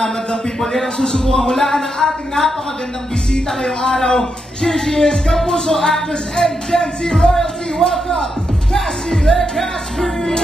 nga madlang people, yan ang susubukang hulaan ng ating napakagandang bisita ngayong araw. Here she is, Kapuso actress and Gen Z royalty. Welcome, Cassie Legaspi!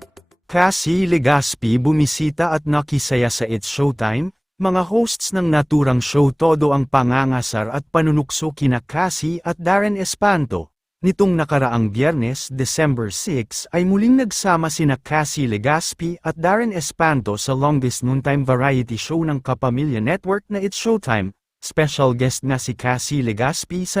Cassie Legaspi bumisita at nakisaya sa It's Showtime, mga hosts ng naturang show todo ang pangangasar at panunukso kina Cassie at Darren Espanto. Nitong nakaraang biyernes, December 6, ay muling nagsama sina Cassie Legaspi at Darren Espanto sa longest noontime variety show ng Kapamilya Network na It's Showtime. Special guest nga si Cassie Legaspi sa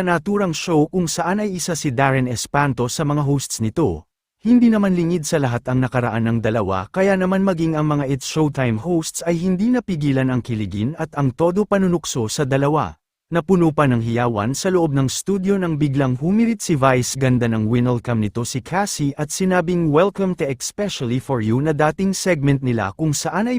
naturang show kung saan ay isa si Darren Espanto sa mga hosts nito. Hindi naman lingid sa lahat ang nakaraan ng dalawa kaya naman maging ang mga It's Showtime hosts ay hindi napigilan ang kiligin at ang todo panunukso sa dalawa. Napuno pa ng hiyawan sa loob ng studio nang biglang humirit si Vice ganda ng winelcome nito si Cassie at sinabing welcome to especially for you na dating segment nila kung saan ay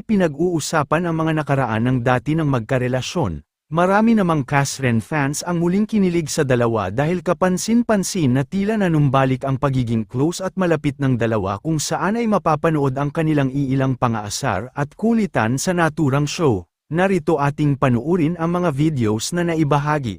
pinag-uusapan ang mga nakaraan ng dati ng magkarelasyon. Marami namang Casren fans ang muling kinilig sa dalawa dahil kapansin-pansin na tila nanumbalik ang pagiging close at malapit ng dalawa kung saan ay mapapanood ang kanilang iilang pangaasar at kulitan sa naturang show. Narito ating panuurin ang mga videos na naibahagi.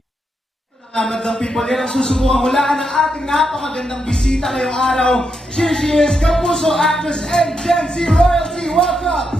Nga madlang people, yan ang susubukang hulaan ng ating napakagandang bisita ngayong araw. Here she is, Kapuso actress and Gen Z royalty. Welcome,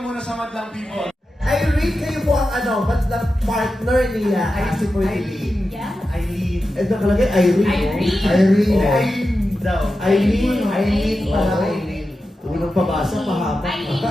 ka muna sa madlang people. Irene, kayo po ang ano, ba't lang partner ni uh, Cassie for You? Eileen. Ito nakalagay, Irene. Irene. Irene. oh. Eileen daw. Irene, Irene pala, Oo. Irene. Unang pabasa, mahaba. Irene.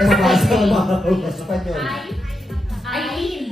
Pabasa, mahaba. Espanyol. Eileen.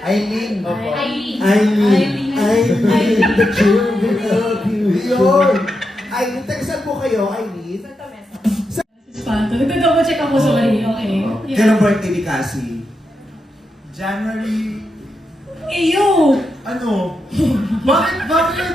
Eileen. Eileen. Eileen. Eileen. The children of you. Yun. Eileen, taga saan po kayo, Eileen? Santo. Nagdo-double check ako sa mali. Eh. Okay. Yeah. Kailan birthday ni Cassie? January... Eh, Eyo! Ano? bakit? Bakit?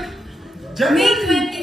January... May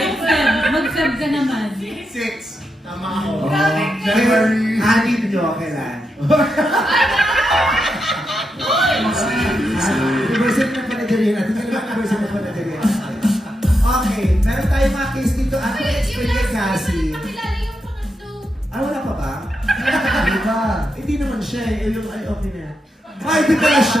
Di pala siya.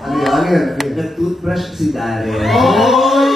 Ano yun? Ano yun? Nag-toothbrush si Darren. Oy!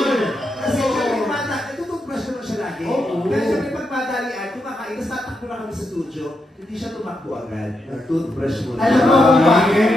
Kasi syempre, bata, nagtututbrush naman siya lagi. Oo. Pero syempre, pag madalian, kumakain, tapos tatakbo na kami sa studio, hindi siya tumakbo agad. Nag-toothbrush mo. Alam mo kung bakit?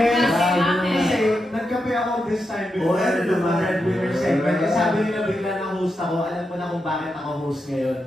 Kasi nagkape ako this time before Oh, ano the naman? breadwinner segment. Sabi nila bigla na host ako. Alam ko na kung bakit ako host ngayon.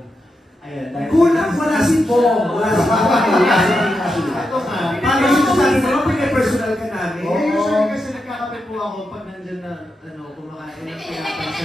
Ayan. Kulang, wala si Po. Wala si Po. Wala si. Ito nga. Paano yung sabi mo, pinag-personal ka namin? Eh, usually kasi nagkakape po ako pag nandyan na, ano, kumakain ng pinapang sa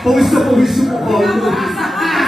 Pawis na pawis mo ko.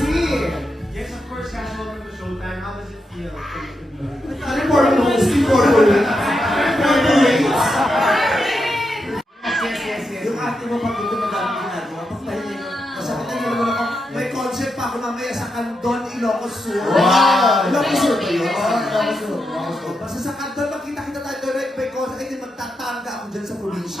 ako mamaya sa Candon, Ilocos Sur. Wow! Ilocos Sur ba yun? Oo, Ilocos Sur. Ilocos Sur. Basta sa Candon, makita-kita tayo doon. May concept. Ay, di magtatanga ako dyan sa probinsya.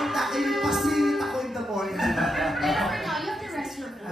Magtakain, pasilit ako in the morning. I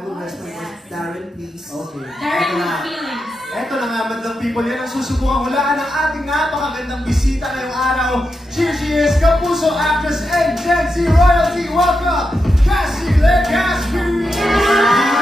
will rest my voice. Darren, please. Okay. Darren with feelings. Eto na nga, madlang people, yan ang susubukang hulaan ng ating napakagandang bisita ngayong araw. Here she is, Kapuso actress and Gen Z royalty. Welcome, Cassie Legaspi! for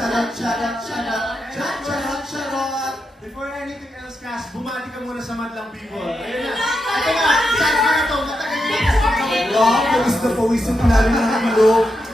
charot, charot, charot, charot, charot, charot. Before anything else, Cass, bumati ka muna sa madlang people. Ayun na. Ito na. Chance na to. Matagal na yung pagkakawin. Wow, pawis na pawis yung ng.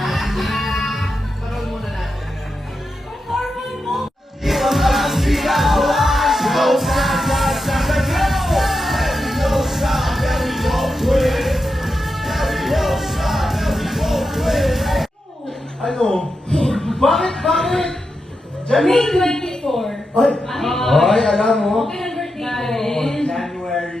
May 24. Ay, Ay, ay, alam mo. Okay ang birthday ko. January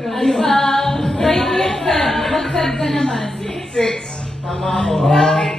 Ay, wow. Try mo yung Feb. Mag-Feb ka naman. 6. Tama ako.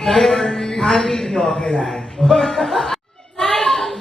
Kahit anin nyo, kailan?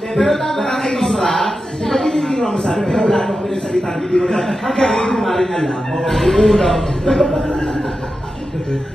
Pero tama Nakakainis ba? Di ba hindi mo naman sabi, pero wala nung pinagsalita, hindi mo na, hanggang ngayon mo nga rin alam. Oo, ulam.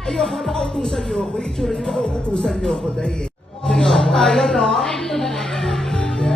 Ayoko, makautusan niyo ako. Yung tsura niyo, makautusan niyo ako dahil. Shop tayo, no? Ay, dito ba tayo?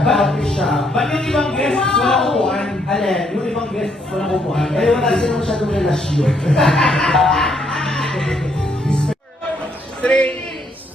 Coffee shop. Ba't yung ibang guests wala kukuhan? Alin? Yung ibang guests wala kukuhan? Kaya wala silang masyadong relasyon.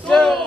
Wow,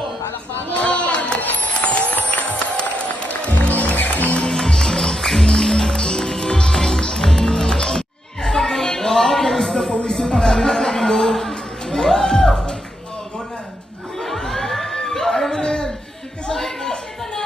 Oh my gosh, ito na.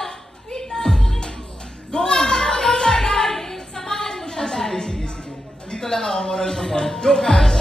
Wait lang. Go! Samahan mo siya, Dan. Samahan mo siya, Dan. Sige, sige, sige. Dito lang ako, moral support. Go, Cass!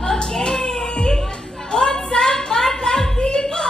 Okay! What's up, madlang people?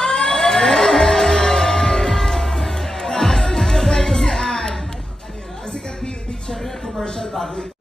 Kasi ko na commercial bago ito.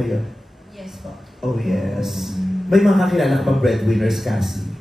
Kayo? Yes po. Oh, yes. May mga kakilala ka bang breadwinners, Cassie?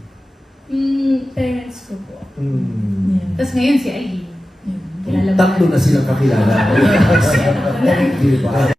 Mm, parents ko po. Hmm. Tapos ngayon si Aileen. Yun, Kilala mo Tatlo na silang kakilala. Di ba?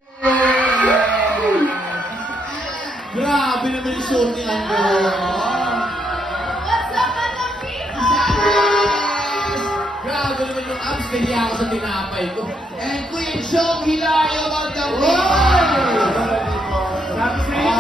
Grabe naman yung suot ni Ando. pastilya ako sa tinapay ko. And Queen Chong Hilayo, welcome to Sabi sa iyo,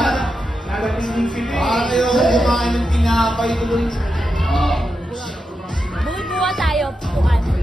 lalapisin ah. sila. Ah, Para kayo kumain ng tinapay ko. Bumubuwa tayo, puan.